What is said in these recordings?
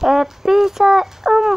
Episod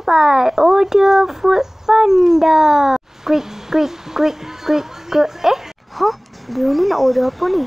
4 Audio Food Panda. Quick, quick, quick, quick, quick Eh, huh? Dia ni nak order apa ni?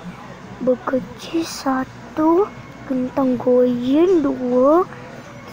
Burger cheese satu Kentang goyen dua.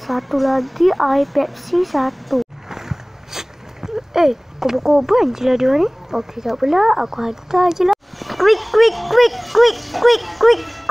Satu lagi air Pepsi satu. Eh, kubu-kubu kan je lah dia ni. Okey, tak boleh, aku hantar je lah. Quick, quick, quick, quick, quick, quick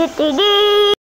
do do do.